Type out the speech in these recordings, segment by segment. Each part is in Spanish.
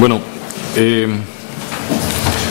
Bueno, eh,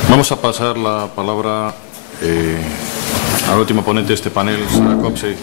vamos a pasar la palabra eh, al último ponente de este panel, Sara Copsey.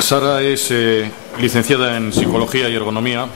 Sara es eh, licenciada en Psicología y Ergonomía.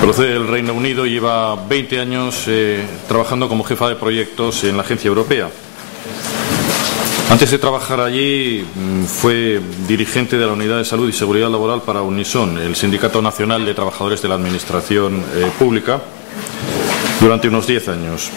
Procede del Reino Unido y lleva 20 años trabajando como jefa de proyectos en la Agencia Europea. Antes de trabajar allí mm, fue dirigente de la Unidad de Salud y Seguridad Laboral para Unison, el Sindicato Nacional de Trabajadores de la Administración eh, Pública, durante unos 10 años.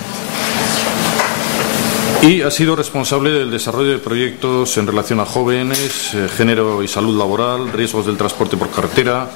Y ha sido responsable del desarrollo de proyectos en relación a jóvenes, eh, género y salud laboral, riesgos del transporte por carretera,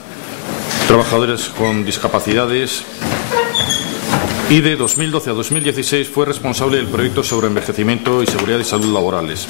trabajadores con discapacidades, y de 2012 a 2016 fue responsable del proyecto sobre envejecimiento y seguridad y salud laborales.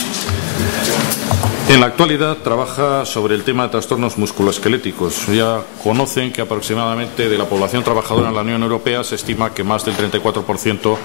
En la actualidad trabaja sobre el tema de trastornos musculoesqueléticos. Ya conocen que aproximadamente de la población trabajadora en la Unión Europea se estima que más del 34%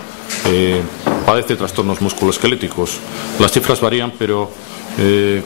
eh, padece trastornos musculoesqueléticos. Las cifras varían, pero eh,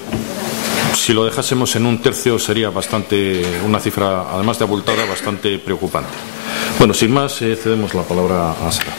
si lo dejásemos en un tercio sería bastante una cifra, además de abultada, bastante preocupante. Bueno, sin más, eh, cedemos la palabra a Sara.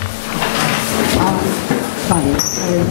Ah, vale. eh,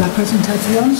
la presentación, eh,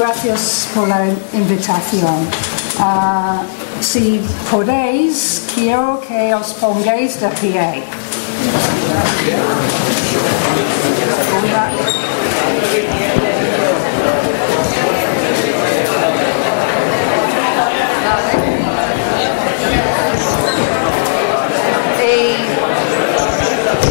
gracias por la invitación. Ah, si podéis, quiero que os pongáis de pie.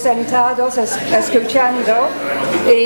Tiempo sentados escuchando y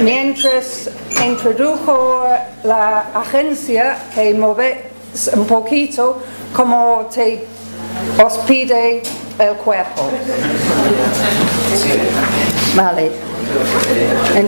mientras introduce la agencia de mover un poquito como se escribe el cuerpo.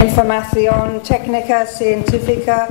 información técnica, científica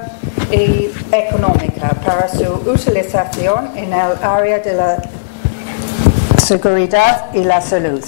y económica para su utilización en el área de la seguridad y la salud.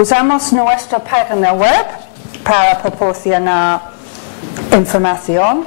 Usamos nuestra página web para proporcionar información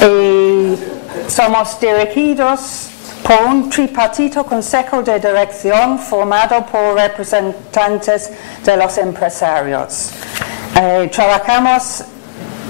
y somos dirigidos por un tripartito consejo de dirección formado por representantes de los empresarios. Eh, trabajamos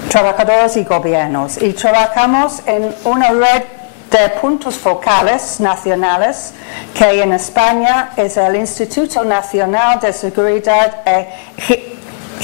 trabajadores y gobiernos y trabajamos en una red de puntos focales nacionales que en España es el Instituto Nacional de Seguridad e Hi-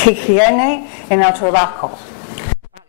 Higiene en el Trabajo.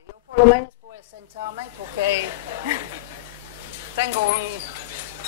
Yo por lo menos voy a sentarme porque tengo un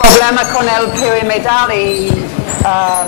problema con el piramidal y um,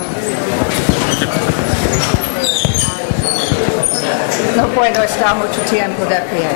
no puedo estar mucho tiempo de pie.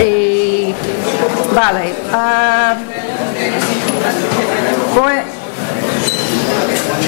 Y vale, ah, voy-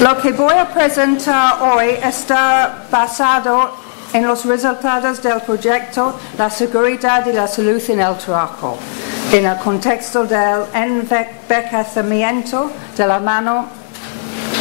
lo que voy a presentar hoy está basado en los resultados del proyecto La seguridad y la salud en el trabajo, en el contexto del envejecimiento de la mano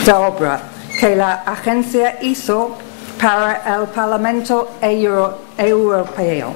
de obra que la agencia hizo para el Parlamento Euro- Europeo.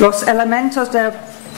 Los elementos del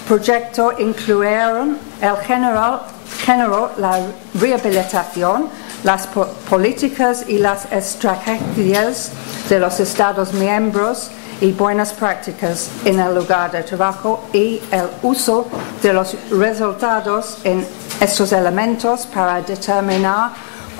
proyecto incluyeron el general, género, la rehabilitación, las políticas y las estrategias de los Estados miembros y buenas prácticas en el lugar de trabajo y el uso de los resultados en estos elementos para determinar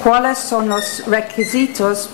cuáles son los requisitos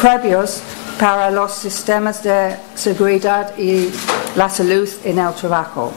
previos para los sistemas de seguridad y la salud en el trabajo.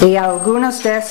Y algunos de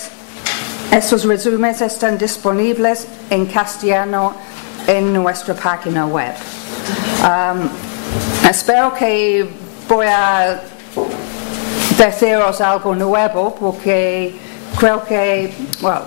estos resúmenes están disponibles en castellano en nuestra página web. Um, espero que voy a deciros algo nuevo porque creo que, bueno,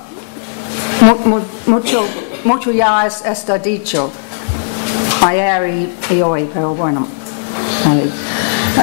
mucho, mucho ya está dicho ayer y, hoy, pero bueno.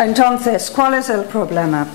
Entonces, ¿cuál es el problema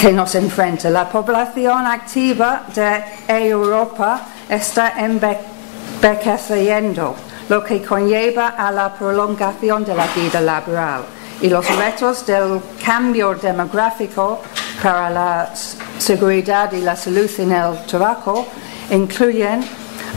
que nos enfrenta? La población activa de Europa está envejeciendo, lo que conlleva a la prolongación de la vida laboral. Y los retos del cambio demográfico para la seguridad y la salud en el trabajo incluyen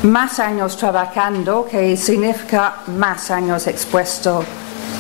más años trabajando, que significa más años expuesto,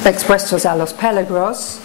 expuestos a los peligros,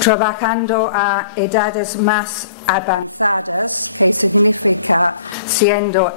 trabajando a edades más avanzadas, siendo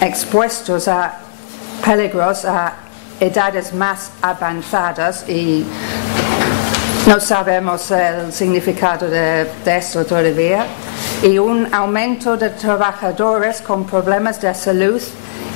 expuestos a peligros a edades más avanzadas y no sabemos el significado de, de, esto todavía, y un aumento de trabajadores con problemas de salud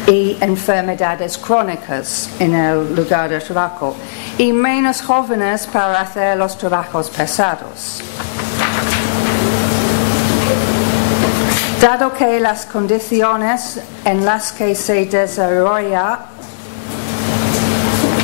y enfermedades crónicas en el lugar de trabajo y menos jóvenes para hacer los trabajos pesados. Dado que las condiciones en las que se desarrolla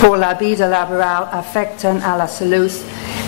por la vida laboral afectan a la salud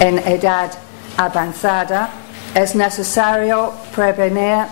en edad avanzada, es necesario prevenir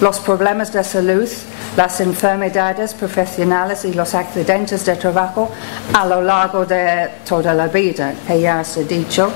los problemas de salud las enfermedades profesionales y los accidentes de trabajo a lo largo de toda la vida, que ya se ha dicho.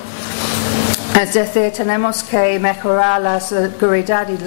Es decir, tenemos que mejorar la seguridad y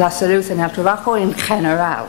la salud en el trabajo en general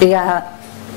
y,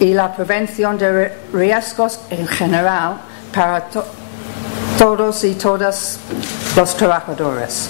y la prevención de riesgos en general para todos y todas los trabajadores.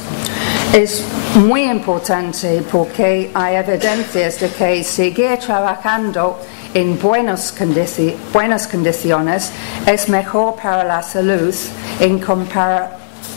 Es muy importante porque hay evidencias de que seguir trabajando en buenas, condiciones es mejor para la salud en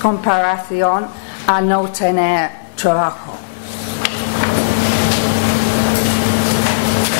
comparación a no tener trabajo.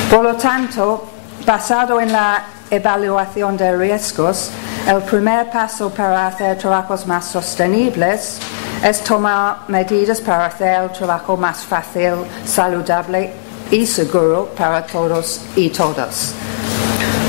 Por lo tanto, basado en la evaluación de riesgos, el primer paso para hacer trabajos más sostenibles es tomar medidas para hacer el trabajo más fácil, saludable y seguro para todos y todas.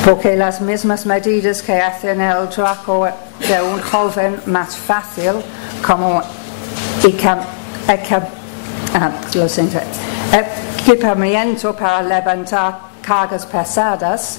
Porque las mismas medidas que hacen el trabajo de un joven más fácil, como ah, equipamiento para levantar cargas pesadas,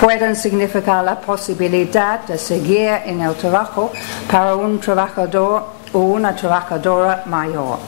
pueden significar la posibilidad de seguir en el trabajo para un trabajador o una trabajadora mayor.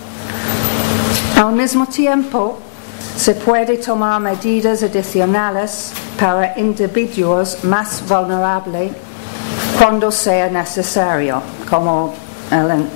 Al mismo tiempo, se puede tomar medidas adicionales para individuos más vulnerables cuando sea necesario, como el,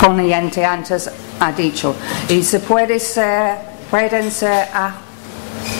componente antes ha dicho. Y se puede ser, pueden ser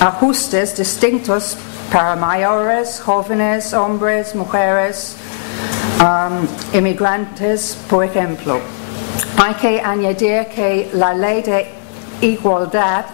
ajustes distintos para mayores, jóvenes, hombres, mujeres, um, inmigrantes, por ejemplo. Hay que añadir que la ley de igualdad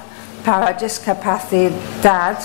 para discapacidad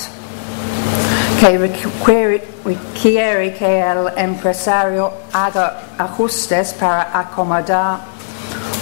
que requiere, que el empresario haga ajustes para acomodar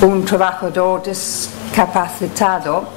un trabajador discapacitado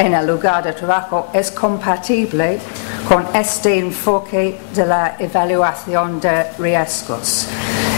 en el lugar de trabajo es compatible con este enfoque de la evaluación de riesgos.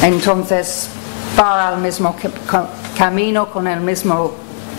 Entonces, va al mismo camino con el mismo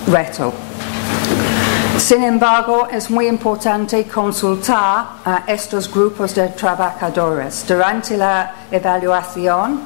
reto. Sin embargo, es muy importante consultar a estos grupos de trabajadores durante la evaluación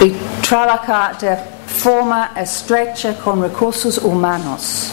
y trabajar de forma estrecha con recursos humanos.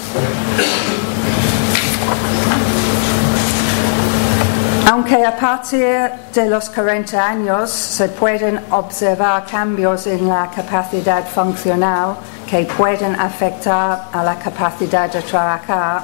Aunque a partir de los 40 años se pueden observar cambios en la capacidad funcional que pueden afectar a la capacidad de trabajar,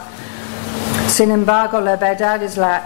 sin embargo, la verdad es, la,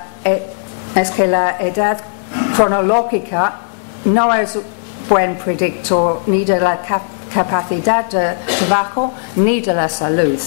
es que la edad cronológica no es buen predictor ni de la capacidad de trabajo ni de la salud.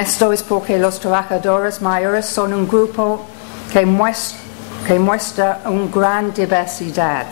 Esto es porque los trabajadores mayores son un grupo que muestra, una gran diversidad.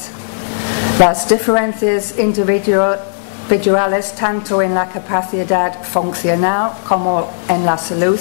Las diferencias individuales, tanto en la capacidad funcional como en la salud,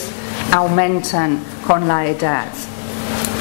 aumentan con la edad.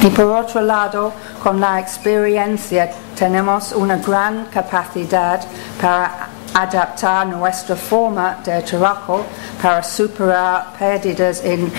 Y por otro lado, con la experiencia tenemos una gran capacidad para adaptar nuestra forma de trabajo para superar pérdidas en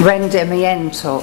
rendimiento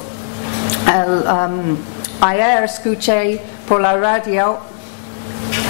Um, ayer escuché por la radio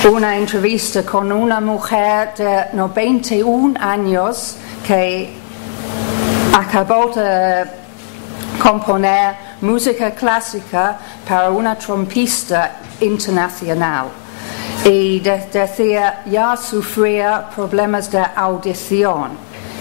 una entrevista con una mujer de 91 años que acabó de componer música clásica para una trompista internacional y decía ya sufría problemas de audición.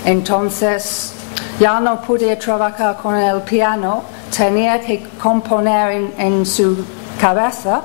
Entonces ya no podía trabajar con el piano tenía que componer en, su cabeza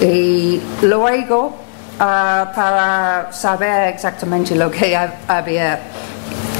y luego ah, para saber exactamente lo que había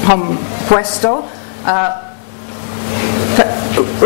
compuesto ah,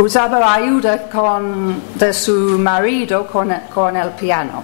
usaba ayuda con, de su marido con, el piano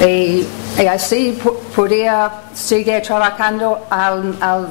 y, así podía seguir trabajando al, al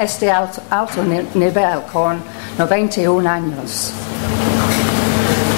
este alto, alto nivel con 91 años.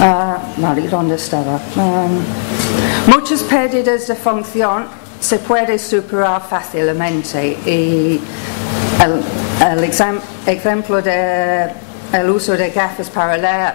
Uh, ¿dónde estaba? Um, muchas pérdidas de función se pueden superar fácilmente y el, el ejemplo de el uso de gafas para leer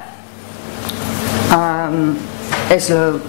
um, es lo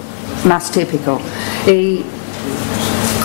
más típico. Y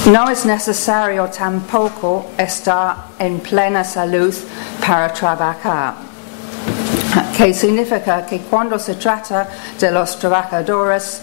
no es necesario tampoco estar en plena salud para trabajar que significa que cuando se trata de los trabajadores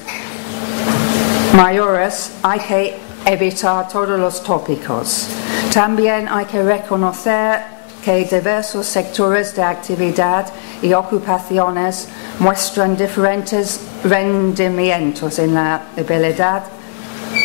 mayores hay que evitar todos los tópicos. También hay que reconocer que diversos sectores de actividad y ocupaciones muestran diferentes rendimientos en la habilidad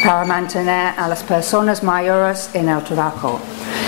para mantener a las personas mayores en el trabajo.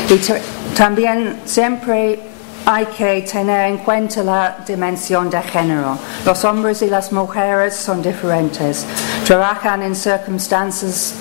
Y también siempre hay que tener en cuenta la dimensión de género. Los hombres y las mujeres son diferentes, trabajan en circunstancias,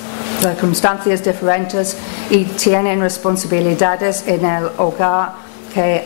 diferentes y tienen responsabilidades en el hogar que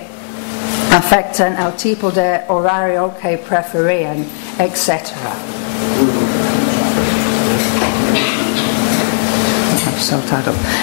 afectan al tipo de horario que preferían, etc.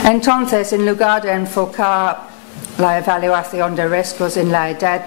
Entonces, en lugar de enfocar la evaluación de riesgos en la edad,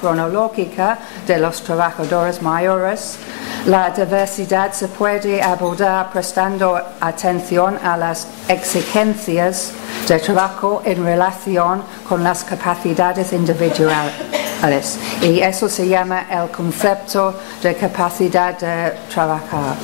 cronológica de los trabajadores mayores. La diversidad se puede abordar prestando atención a las exigencias de trabajo en relación con las capacidades individuales. Y eso se llama el concepto de capacidad de trabajar.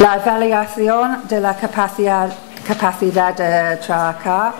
La evaluación de la capacidad capacidad de trabajar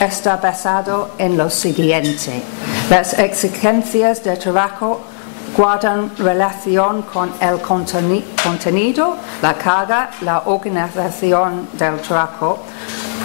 está basado en lo siguiente. Las exigencias de trabajo guardan relación con el contenido, la carga, la organización del trabajo,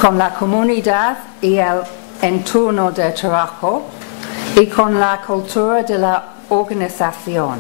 con la comunidad y el entorno de trabajo y con la cultura de la organización.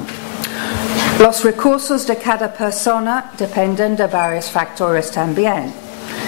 Los recursos de cada persona dependen de varios factores también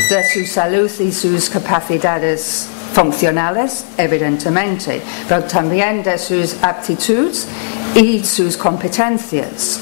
de su salud y sus capacidades funcionales, evidentemente, pero también de sus aptitudes y sus competencias,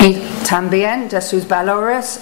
y también de sus valores,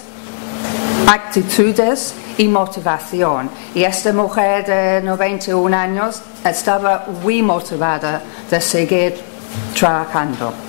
actitudes y motivación. Y esta mujer de 91 años estaba muy motivada de seguir trabajando.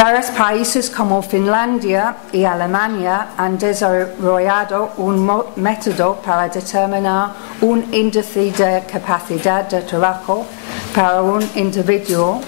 Varios países como Finlandia y Alemania han desarrollado un método para determinar un índice de capacidad de trabajo para un individuo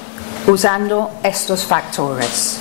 usando estos factores.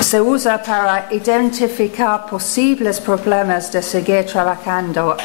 Se usa para identificar posibles problemas de seguir trabajando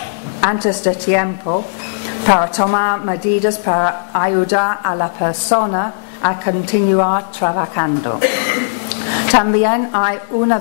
antes de tiempo, para tomar medidas para ayudar a la persona a continuar trabajando. También hay una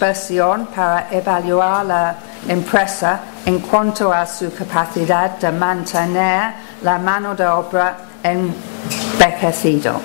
versión para evaluar la empresa en cuanto a su capacidad de mantener la mano de obra envejecido.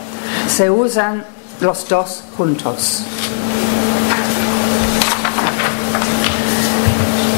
Se usan los dos juntos.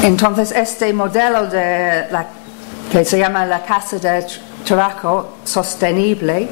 Entonces, este modelo de la, que se llama la casa de trabajo sostenible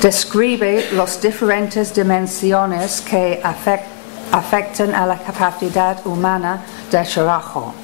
describe las diferentes dimensiones que afectan a la capacidad humana de trabajo.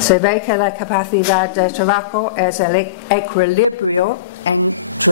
Se ve que la capacidad de trabajo es el e-, equilibrio entre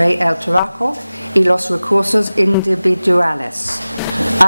el trabajo y los recursos individuales.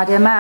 Además,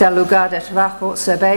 la de trabajo se ve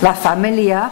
la familia,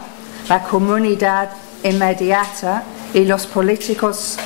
la comunidad inmediata y las políticas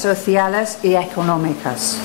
sociales y económicas.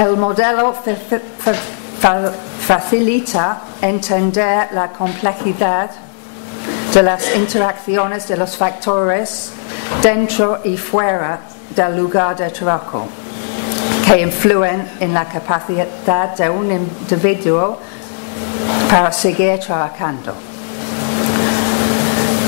El modelo facilita entender la complejidad de las interacciones de los factores dentro y fuera del lugar de trabajo que influyen en la capacidad de un individuo para seguir trabajando.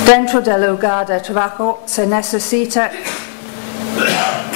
Dentro del lugar de trabajo se necesita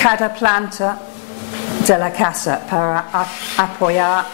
cada planta de la casa para apoyar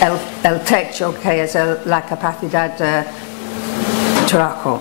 el, el techo, que es la capacidad de trabajo.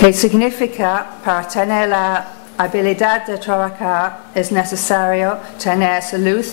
Que significa para tener la habilidad de trabajar es necesario tener salud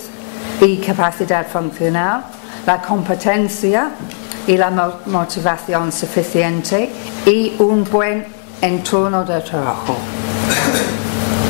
y capacidad funcional, la competencia y la motivación suficiente y un buen entorno de trabajo.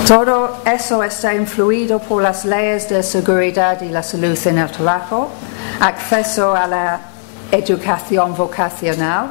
Todo eso está influido por las leyes de seguridad y la salud en el trabajo, acceso a la educación vocacional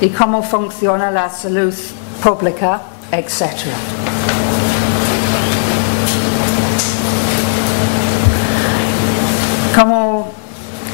y cómo funciona la salud pública, etc. Como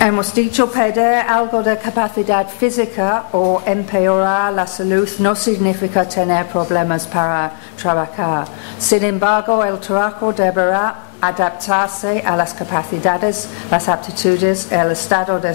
Hemos dicho perder algo de capacidad física o empeorar la salud no significa tener problemas para trabajar. Sin embargo, el trabajo deberá adaptarse a las capacidades, las aptitudes el estado de,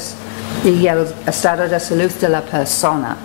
y el estado de salud de la persona,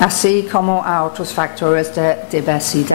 así como a otros factores de diversidad.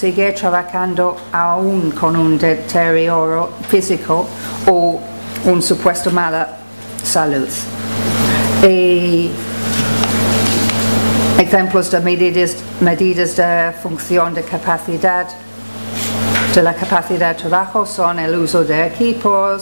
Seguir trabajando aún con un deterioro físico o con su personal salud. Ejemplos de medidas, medidas de función de capacidad, de la capacidad de trabajo con el uso de recursos,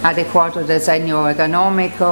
adecuado diseño económico,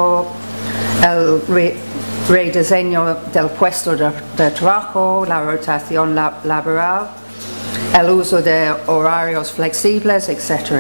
el diseño del puesto de trabajo, la rotación laboral, al uso de horarios flexibles, etc.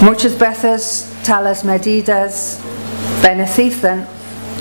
Muchas veces tales medidas benefician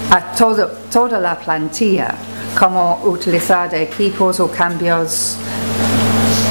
a toda, la plantilla para utilizar recursos o cambios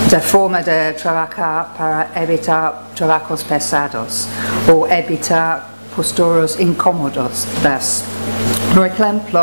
de forma de trabajar para evitar trabajos pesados o evitar estudios incómodos. Por ejemplo,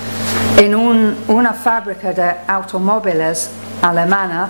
un, una fábrica de automóviles alemana,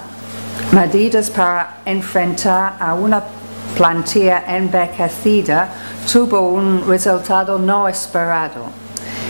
medidas para diferenciar a una plantilla envejecida tuvo un resultado no esperado.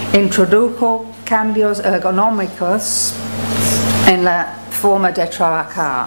Introdujo cambios económicos en la forma de trabajar.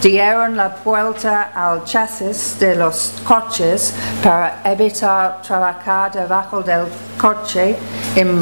Dieron la fuerza a los jefes de los coches para evitar trabajar debajo de coches en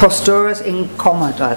posturas incómodas.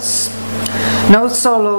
No solo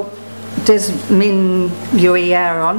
disminuyeron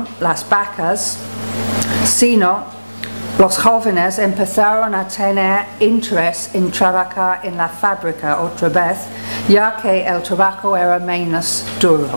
las bajas, sino los jóvenes empezaron a tener interés en trabajar en la fábrica o ciudad, ya que el trabajo era menos duro.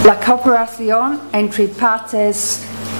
La cooperación entre partes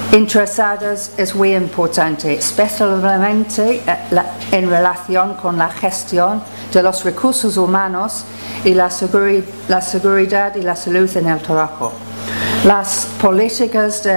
interesadas es muy importante, especialmente en relación con la gestión de los recursos humanos y la seguridad, y la salud en el trabajo. Políticas de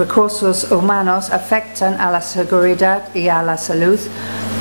recursos humanos afectan a la seguridad y a la salud.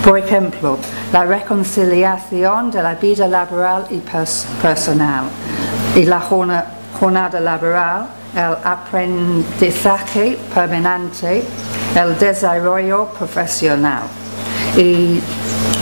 Por ejemplo, la reconciliación de la vida laboral y personal y la zona laboral hacen aprendizaje adelante el desarrollo profesional.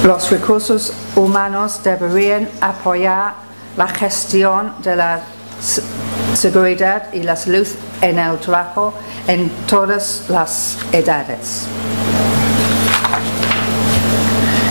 los recursos humanos deberían apoyar la gestión de la Mr. Berryjack investments and that of Rafa and sort of lost for that.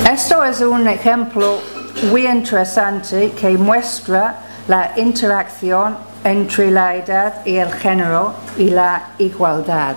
As far as doing a fun float, reinterpretar el se muestra la interacción entre la edad y el género y la igualdad.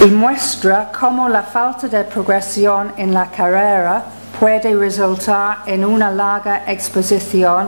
Se muestra cómo la parte de producción en la palabra puede resultar en una larga exposición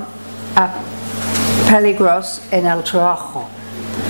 peligros en el trabajo.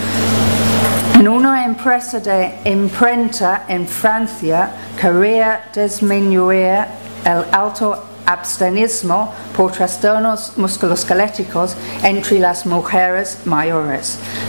En una encuesta de encuentra en Francia, quería disminuir el autoaccionismo por trastornos musculoesqueléticos entre las mujeres mayores,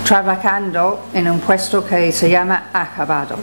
trabajando en un puesto que se llama trabajo.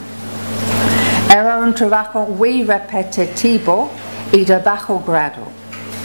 Era un trabajo muy repetitivo y de bajo.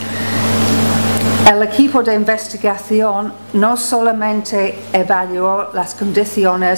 El equipo de investigación no solamente evaluó las condiciones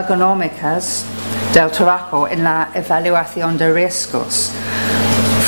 económicas del trabajo en la evaluación de riesgos,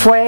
fue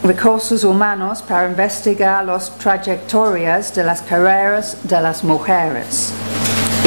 recursos humanos para investigar las trayectorias de las carreras de las mujeres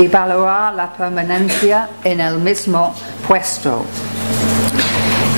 valorar la permanencia en mismo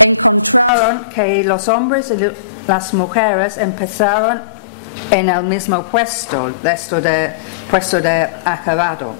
encontraron que los hombres y las mujeres empezaron en el mismo puesto, esto de puesto de acabado.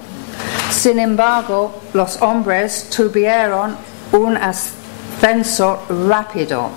Sin embargo, los hombres tuvieron un ascenso rápido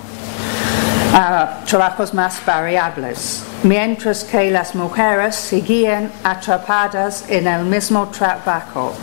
trabajos más variables, mientras que las mujeres seguían atrapadas en el mismo trabajo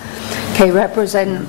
que representa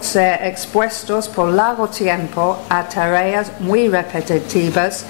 ser expuestos por largo tiempo a tareas muy repetitivas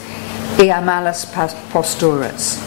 y a malas posturas.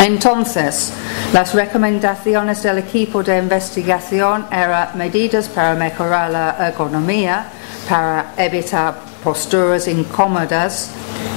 Entonces, las recomendaciones del equipo de investigación eran medidas para mejorar la ergonomía, para evitar posturas incómodas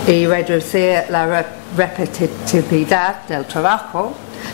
y reducir la repetitividad del trabajo,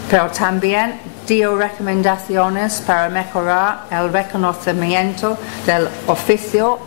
pero también dio recomendaciones para mejorar el reconocimiento del oficio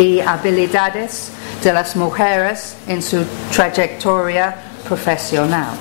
y habilidades de las mujeres en su trayectoria profesional.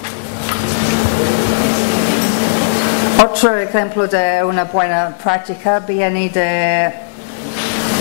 Otro ejemplo de una buena práctica viene de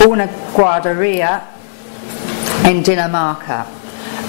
una guardería en Dinamarca.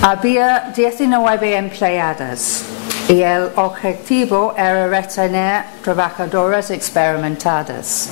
Había 19 empleadas y el objetivo era retener trabajadoras experimentadas.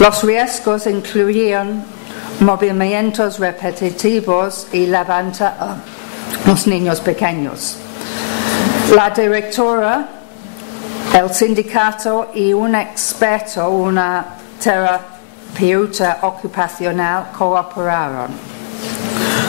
Los riesgos incluían movimientos repetitivos y levanta a los niños pequeños. La directora, el sindicato y un experto, una terapeuta ocupacional cooperaron.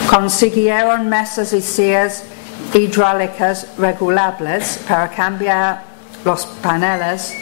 Consiguieron mesas y sillas hidráulicas regulables para cambiar los paneles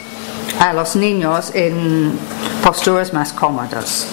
a los niños en posturas más cómodas.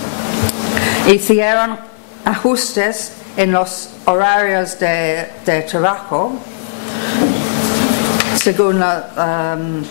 Hicieron ajustes en los horarios de, trabajo según um,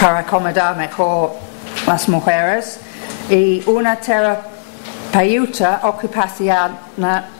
para acomodar mejor las mujeres y una terapeuta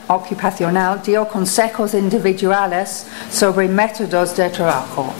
ocupacional dio consejos individuales sobre métodos de trabajo.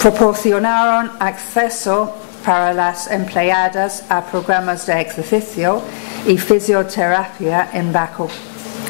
proporcionaron acceso para las empleadas a programas de ejercicio y fisioterapia en bajo,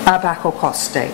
a bajo coste.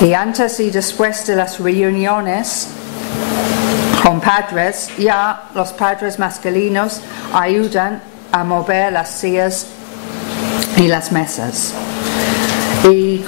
Y antes y después de las reuniones con padres, ya los padres masculinos ayudan a mover las sillas y las mesas. Y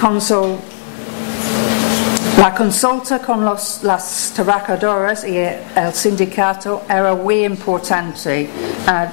la consulta con los, las trabajadoras y el sindicato era muy importante a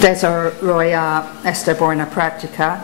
desarrollar esta buena práctica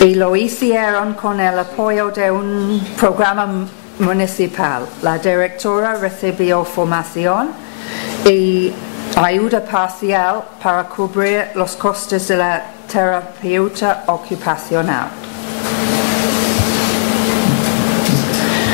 y lo hicieron con el apoyo de un programa municipal. La directora recibió formación y ayuda parcial para cubrir los costes de la terapeuta ocupacional.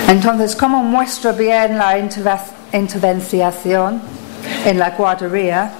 Entonces, ¿cómo muestra bien la intervención en la guardería?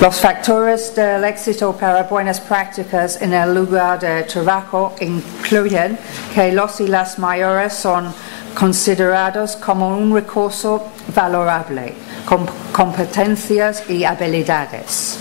Los factores del éxito para buenas prácticas en el lugar de trabajo incluyen que los y las mayores son considerados como un recurso valorable, competencias y habilidades.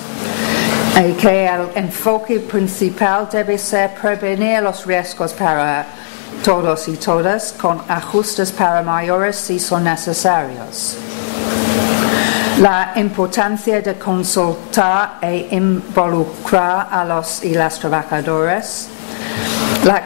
El enfoque principal debe ser prevenir los riesgos para todos y todas con ajustes para mayores si son necesarios. La importancia de consultar e involucrar a los y las trabajadoras. La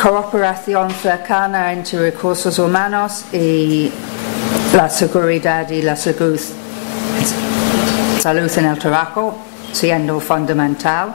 cooperación cercana entre recursos humanos y la seguridad y la salud en el trabajo siendo fundamental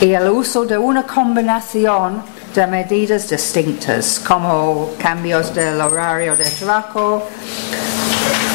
y el uso de una combinación de medidas distintas como cambios del horario de trabajo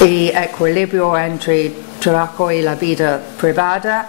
y equilibrio entre trabajo y la vida privada,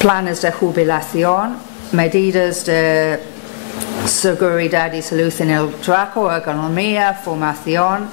planes de jubilación, medidas de seguridad y salud en el trabajo, economía, formación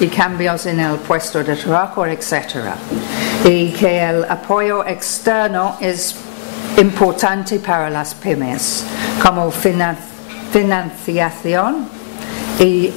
y cambios en el puesto de trabajo, etc. Y que el apoyo externo es importante para las pymes, como financiación y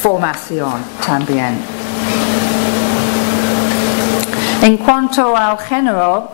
formación también. En cuanto al género,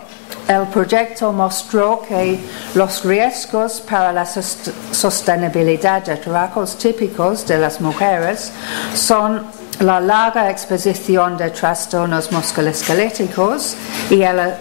el proyecto mostró que los riesgos para la sostenibilidad de trabajos típicos de las mujeres son la larga exposición de trastornos musculoesqueléticos y el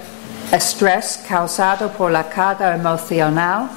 estrés causado por la carga emocional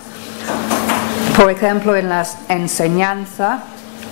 por ejemplo en la enseñanza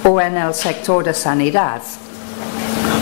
o en el sector de sanidad.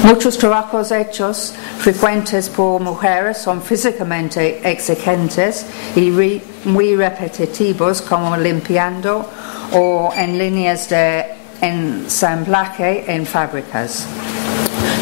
Muchos trabajos hechos frecuentes por mujeres son físicamente exigentes y muy repetitivos como limpiando o en líneas de ensamblaje en fábricas.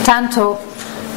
Tanto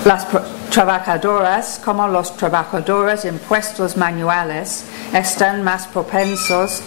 las trabajadoras como los trabajadores en puestos manuales están más propensos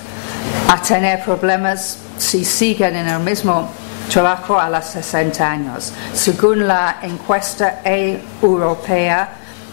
a tener problemas si siguen en el mismo trabajo a los 60 años, según la encuesta europea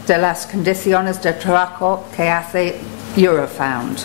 de las condiciones de trabajo que hace Eurofound.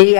Y,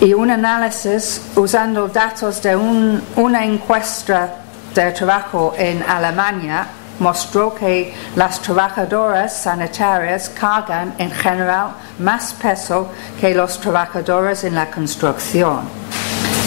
y un análisis usando datos de una encuesta de trabajo en Alemania mostró que las trabajadoras sanitarias cargan en general más peso que los trabajadores en la construcción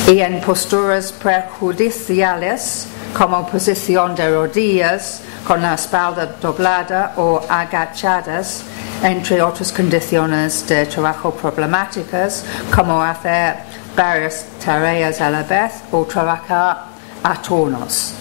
y en posturas perjudiciales como posición de rodillas con la espalda doblada o agachadas, entre otras condiciones de trabajo problemáticas como hacer varias tareas a la vez o trabajar a turnos.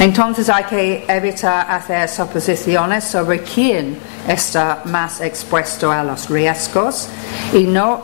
Entonces hay que evitar hacer suposiciones sobre quién está más expuesto a los riesgos y no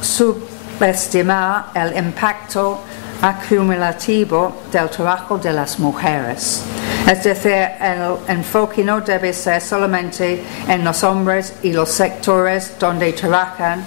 subestimar el impacto acumulativo del trabajo de las mujeres. Es decir, el enfoque no debe ser solamente en los hombres y los sectores donde trabajan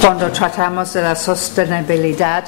cuando tratamos de la sostenibilidad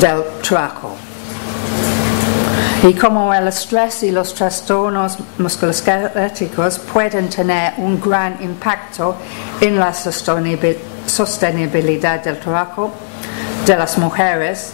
del trabajo. Y como el estrés y los trastornos musculoesqueléticos pueden tener un gran impacto en la sostenibilidad del trabajo de las mujeres,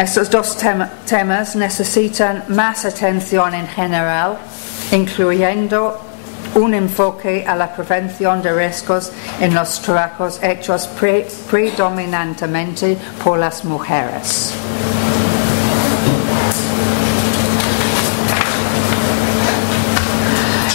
estos dos temas necesitan más atención en general, incluyendo un enfoque a la prevención de riesgos en los trabajos hechos predominantemente por las mujeres.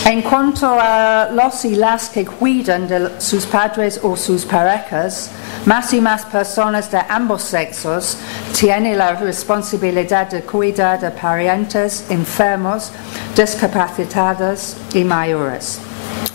En cuanto a los y las que cuidan de sus padres o sus parejas, más y más personas de ambos sexos tienen la responsabilidad de cuidar de parientes enfermos, discapacitados y mayores.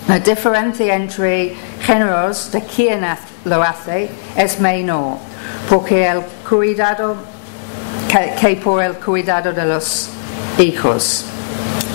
La diferencia entre géneros de quien lo hace es menor, porque el cuidado que, que por el cuidado de los hijos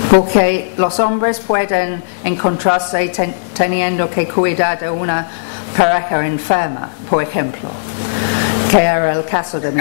porque los hombres pueden encontrarse ten, teniendo que cuidar de una pareja enferma, por ejemplo, que era el caso de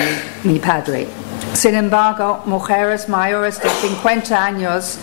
mi, padre. Sin embargo, mujeres mayores de 50 años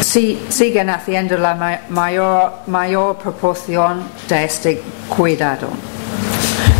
siguen haciendo la mayor proporción de este cuidado.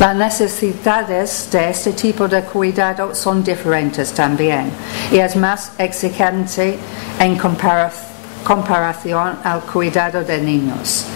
Las necesidades de este tipo de cuidado son diferentes también y es más exigente en comparación al cuidado de niños.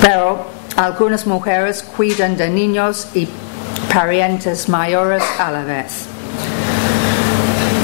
Pero algunas mujeres cuidan de niños y parientes mayores a la vez.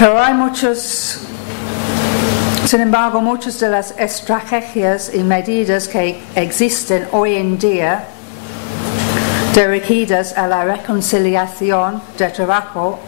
Pero hay muchos, sin embargo, muchas de las estrategias y medidas que existen hoy en día dirigidas a la reconciliación de trabajo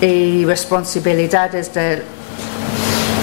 y responsabilidades del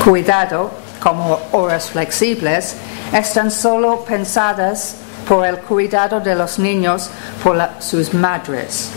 cuidado como horas flexibles están solo pensadas por el cuidado de los niños por sus madres.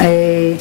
Eh,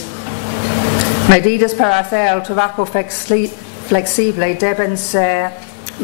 medidas para hacer el trabajo flexible deben ser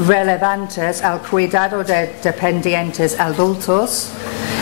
relevantes al cuidado de dependientes adultos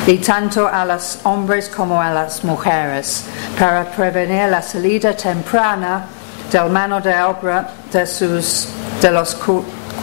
y tanto a los hombres como a las mujeres, para prevenir la salida temprana del mano de obra de, sus, de los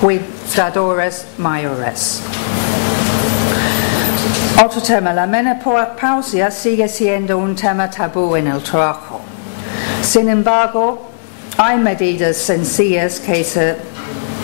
cuidadores mayores. Otro tema, la menopausia sigue siendo un tema tabú en el trabajo. Sin embargo, hay medidas sencillas que se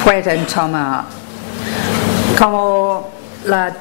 pueden tomar, como la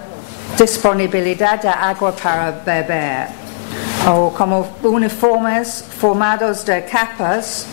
disponibilidad de agua para beber o como uniformes formados de capas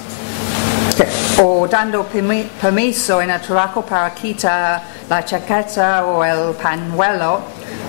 o dando permiso en el trabajo para quitar la chaqueta o el pañuelo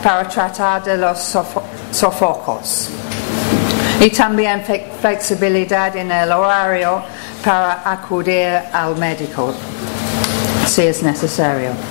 para tratar de los sofocos. Y también flexibilidad en el horario para acudir al médico si es necesario.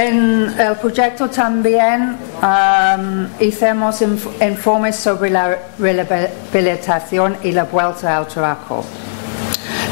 En el proyecto también um, hicimos informes sobre la rehabilitación y la vuelta al trabajo.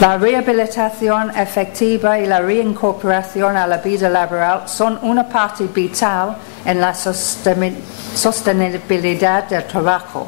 La rehabilitación efectiva y la reincorporación a la vida laboral son una parte vital en la sostenibilidad del trabajo,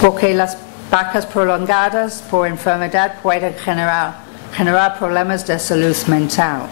porque las bajas prolongadas por enfermedad pueden generar problemas de salud mental.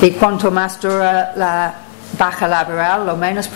Y cuanto más dura la baja laboral, lo menos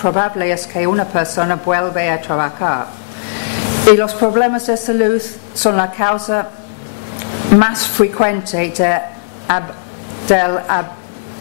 probable es que una persona vuelva a trabajar. Y los problemas de salud son la causa más frecuente del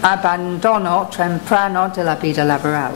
abandono temprano de la vida laboral.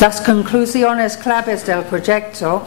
Las conclusiones claves del proyecto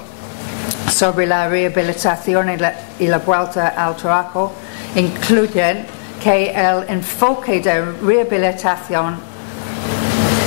sobre la rehabilitación y la, y la vuelta al trabajo incluyen que el enfoque de rehabilitación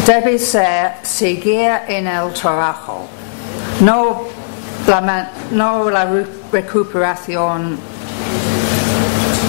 debe ser seguir en el trabajo, no la, no la recuperación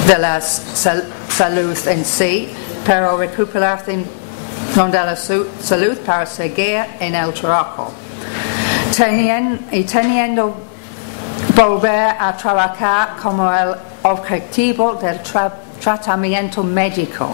de la salud en sí, pero recuperación de la salud para seguir en el trabajo. y teniendo volver a trabajar como el objetivo del trabajo tratamiento médico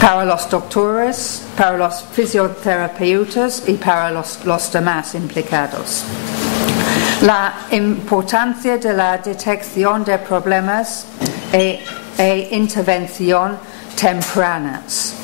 para los doctores, para los fisioterapeutas y para los, demás implicados. La importancia de la detección de problemas e, e intervención tempranas,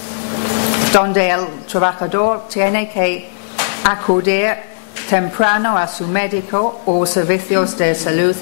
donde el trabajador tiene que acudir temprano a su médico o servicios de salud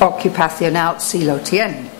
ocupacional si lo tiene.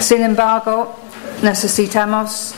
Sin embargo, necesitamos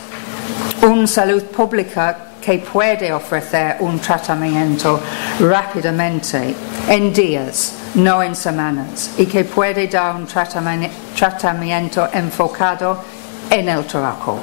una salud pública que puede ofrecer un tratamiento rápidamente, en días, no en semanas, y que puede dar un tratamiento enfocado en el trabajo.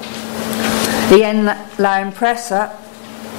Y en la empresa,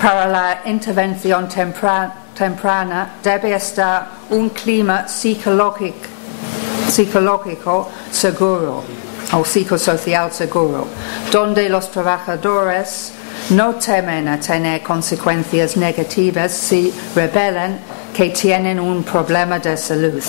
para la intervención temprana, debe estar un clima psicológico, psicológico seguro o psicosocial seguro, donde los trabajadores no temen tener consecuencias negativas si revelan que tienen un problema de salud.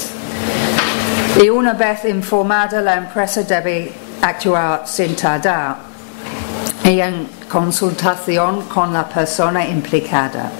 Y una vez informada, la empresa debe actuar sin tardar y en consultación con la persona implicada.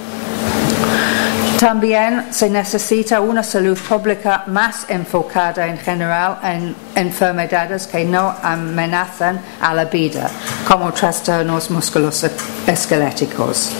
También se necesita una salud pública más enfocada en general en enfermedades que no amenazan a la vida, como trastornos musculoesqueléticos.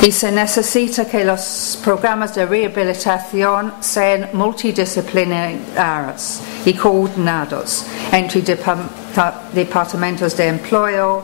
Y se necesita que los programas de rehabilitación sean multidisciplinarios y coordinados entre departamentos de empleo,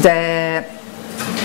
de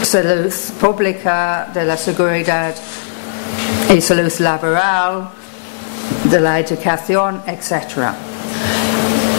salud pública, de la seguridad y salud laboral, de la educación, etc.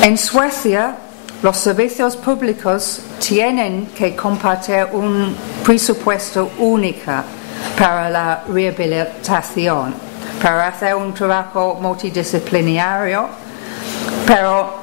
En Suecia, los servicios públicos tienen que compartir un presupuesto único para la rehabilitación, para hacer un trabajo multidisciplinario, pero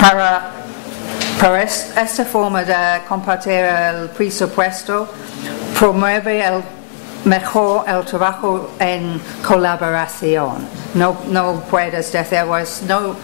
para, para esta forma de compartir el presupuesto promueve el mejor el trabajo en colaboración. No, no puedes decir, pues, no,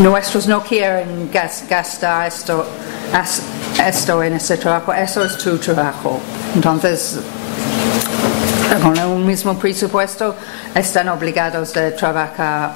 nuestros no quieren gastar esto, esto en ese trabajo, eso es tu trabajo. Entonces, con un mismo presupuesto, están obligados a trabajar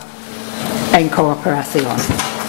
en cooperación.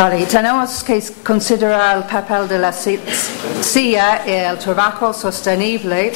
Vale, tenemos que considerar el papel de la CIA y el trabajo sostenible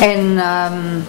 en, um,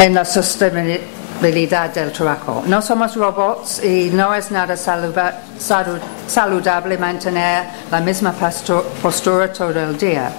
en la sostenibilidad del trabajo. No somos robots y no es nada saludable mantener la misma postura todo el día.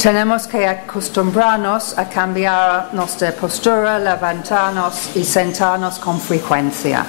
Tenemos que acostumbrarnos a cambiarnos de postura, levantarnos y sentarnos con frecuencia.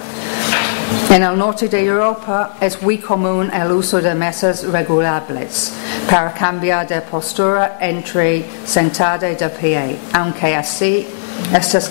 En el norte de Europa es muy común el uso de mesas regulables para cambiar de postura entre sentada y de pie, aunque así estás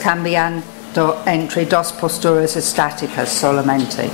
entre dos posturas estáticas solamente.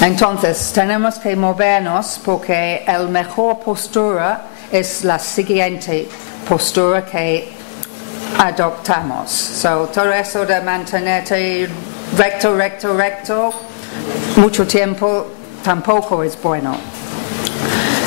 Entonces, tenemos que movernos porque la mejor postura es la siguiente postura que adoptamos. So, todo eso de mantenerte recto, recto, recto, mucho tiempo tampoco es bueno.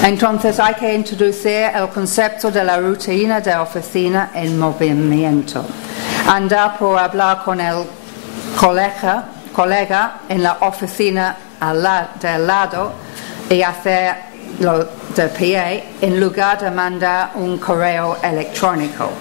Entonces hay que introducir el concepto de la rutina de oficina en movimiento. Andar por hablar con el colega, colega en la oficina al del lado y hacerlo de pie en lugar de mandar un correo electrónico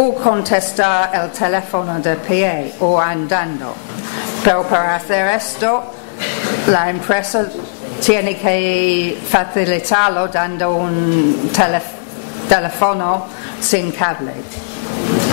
o contestar el teléfono de pie o andando. Pero para hacer esto, la empresa tiene que facilitarlo dando un teléfono sin cable.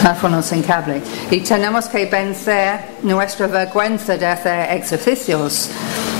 Teléfono sin cable. Y tenemos que vencer nuestra vergüenza de hacer ejercicios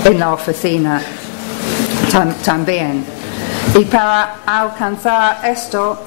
en la oficina también. Y para alcanzar esto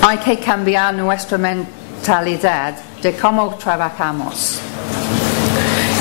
hay que cambiar nuestra mentalidad de cómo trabajamos.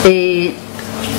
Y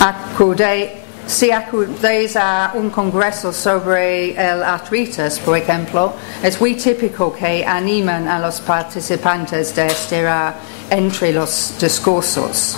acude, si acudéis a un congreso sobre el artritis, por ejemplo, es muy típico que animan a los participantes de estirar entre los discursos.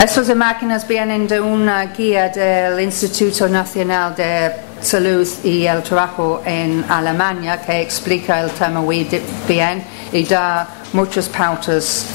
Estas máquinas vienen de una guía del Instituto Nacional de Salud y el Trabajo en Alemania que explica el tema muy bien y da muchas pautas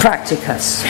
prácticas.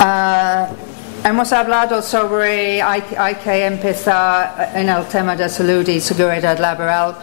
Uh, hemos hablado sobre hay, hay que empezar en el tema de salud y seguridad laboral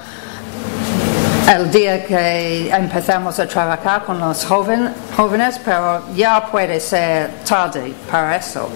el día que empezamos a trabajar con los jóvenes, pero ya puede ser tarde para eso.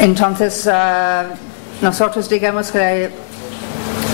Entonces, uh, nosotros digamos que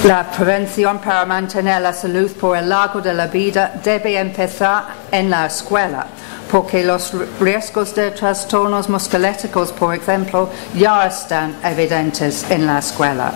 la prevención para mantener la salud por el largo de la vida debe empezar en la escuela, porque los riesgos de trastornos musculéticos, por ejemplo, ya están evidentes en la escuela.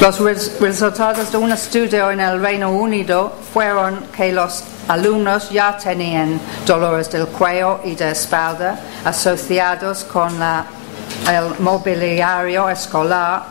Los res resultados de un estudio en el Reino Unido fueron que los alumnos ya tenían dolores del cuello y de espalda asociados con el mobiliario escolar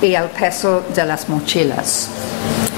y el peso de las mochilas.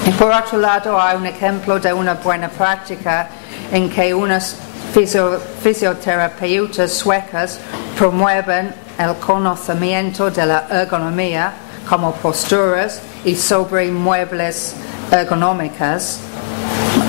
Y por otro lado, hay un ejemplo de una buena práctica en que unas fisioterapeutas suecas promueven el conocimiento de la ergonomía como posturas y sobre muebles ergonómicas,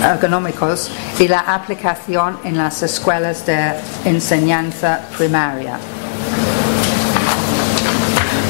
ergonómicos y la aplicación en las escuelas de enseñanza primaria.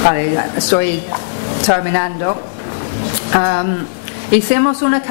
Vale, estoy terminando, um, hicimos una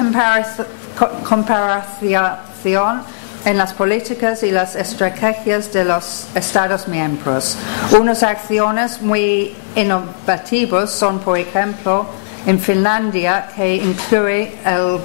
comparación en las políticas y las estrategias de los Estados miembros. Unas acciones muy innovativas son, por ejemplo, en Finlandia, que incluye el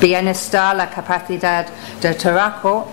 bienestar, la capacidad de trabajo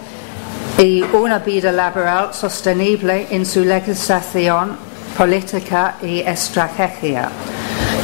y una vida laboral sostenible en su legislación política y estrategia.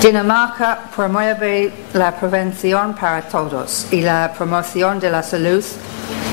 Dinamarca promueve la prevención para todos y la promoción de la salud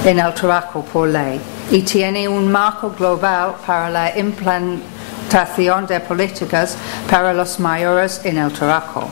en el trabajo por ley y tiene un marco global para la implantación de políticas para los mayores en el trabajo.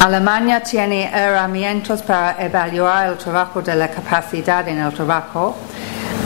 Alemania tiene herramientas para evaluar el trabajo de la capacidad en el trabajo,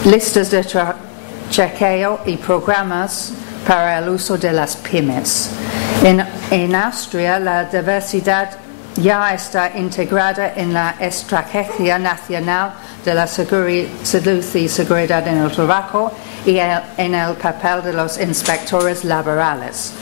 listas de chequeo y programas para el uso de las pymes. En, en Austria, la diversidad ya está integrada en la Estrategia Nacional de la Seguridad en el Trabajo y en el papel de los inspectores laborales,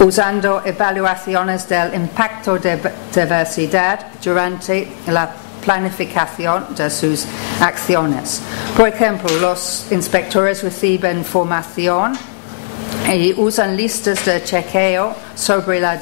usando evaluaciones del impacto de diversidad durante la planificación de sus acciones. Por ejemplo, los inspectores reciben formación y usan listas de chequeo sobre la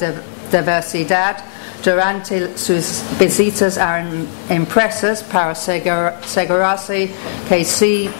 diversidad durante sus visitas a empresas para asegurarse que sí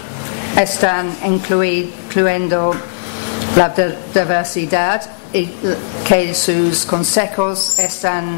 están incluyendo la diversidad y que sus consejos están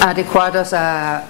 adecuados a,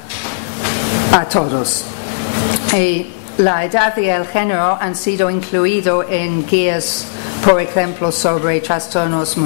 a todos. Y la edad y el género han sido incluidos en guías, por ejemplo, sobre trastornos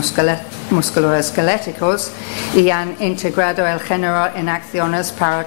musculoesqueléticos y han integrado el género en acciones para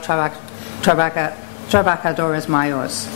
trabajadores mayores.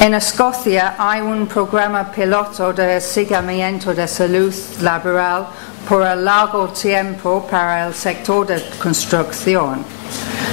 En Escocia hay un programa piloto de seguimiento de salud laboral por largo tiempo para el sector de construcción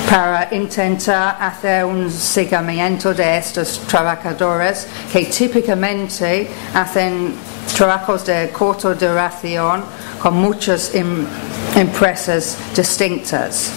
para intentar hacer un seguimiento de estos trabajadores que típicamente hacen trabajos de corta duración con muchas em, empresas distintas.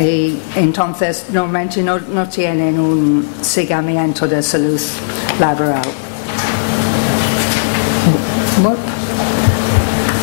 Y entonces normalmente no, no tienen un seguimiento de salud laboral.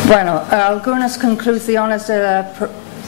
Bueno, algunas conclusiones de la,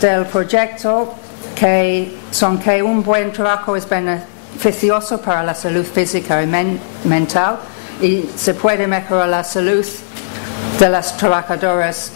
del proyecto que son que un buen trabajo es beneficioso para la salud física y mental y se puede mejorar la salud de las trabajadoras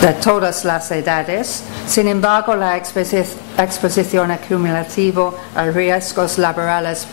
de todas las edades. Sin embargo, la exposición acumulativa a riesgos laborales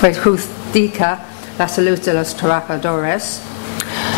perjudica la salud de los trabajadores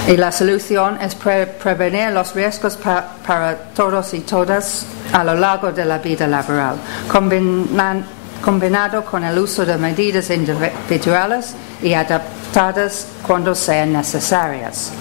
y la solución es prevenir los riesgos para todos y todas a lo largo de la vida laboral, combinado con el uso de medidas individuales y adaptadas cuando sean necesarias.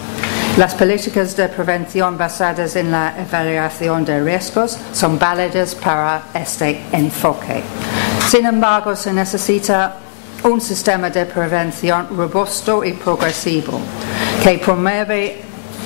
Las políticas de prevención basadas en la evaluación de riesgos son válidas para este enfoque. Sin embargo, se necesita un sistema de prevención robusto y progresivo que promueve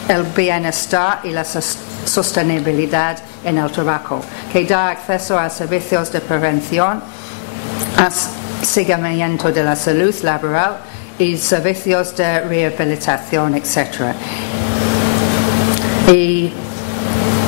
el bienestar y la sostenibilidad en el trabajo, que da acceso a servicios de prevención, a seguimiento de la salud laboral y servicios de rehabilitación, etc. Y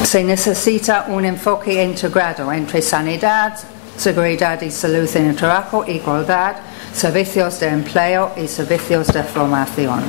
se necesita un enfoque integrado entre sanidad, seguridad y salud en el trabajo, igualdad, servicios de empleo y servicios de formación.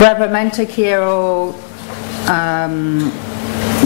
Brevemente quiero um,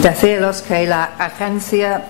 deciros que la agencia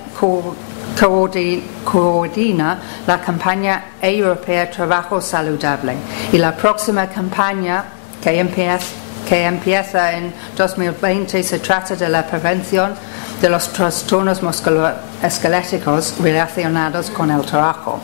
coordina la campaña europea Trabajo Saludable y la próxima campaña que empieza, que empieza en 2020 se trata de la prevención de los trastornos musculoesqueléticos relacionados con el trabajo.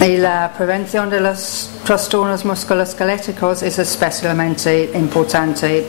Y, la prevención de los trastornos musculoesqueléticos es especialmente importante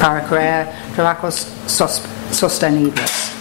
para crear trabajos sostenibles.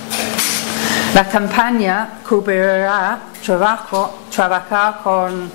La campaña cubrirá trabajo, trabajar con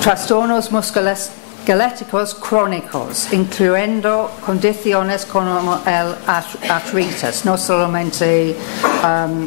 trastornos musculoesqueléticos crónicos, incluyendo condiciones como el artritis, no solamente um,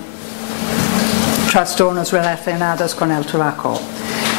trastornos relacionados con el trabajo.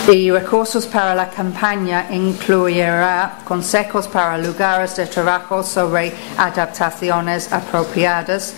Y recursos para la campaña incluirá consejos para lugares de trabajo sobre adaptaciones apropiadas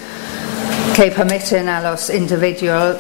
que permiten a los individuos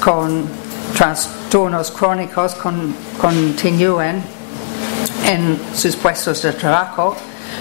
con trastornos crónicos con, continúen en sus puestos de trabajo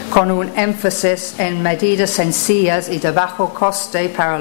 con un énfasis en medidas sencillas y de bajo coste para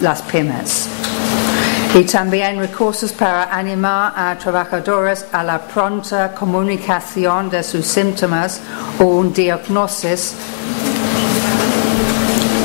las pymes. Y también recursos para animar a trabajadores a la pronta comunicación de sus síntomas o un diagnóstico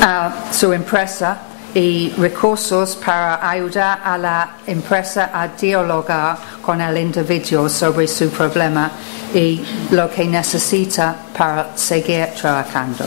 a su empresa y recursos para ayudar a la empresa a dialogar con el individuo sobre su problema y lo que necesita para seguir trabajando.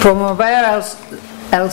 Promover el,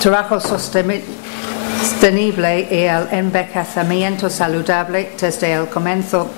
trabajo sostenible y el envejecimiento saludable desde el comienzo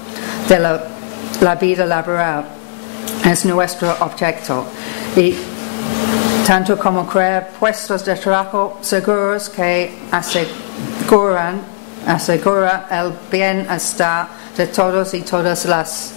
de la, vida laboral es nuestro objeto. Tanto como crear puestos de trabajo seguros que aseguran asegura el bienestar de todos y todas las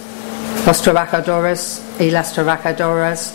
los trabajadores y las trabajadoras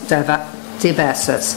diversas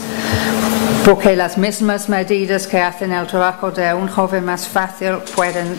porque las mismas medidas que hacen el trabajo de un joven más fácil pueden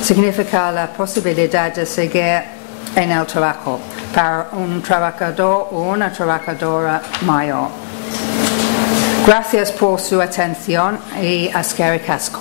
significar la posibilidad de seguir en el trabajo para un trabajador o una trabajadora mayor. Gracias por su atención y a Casco.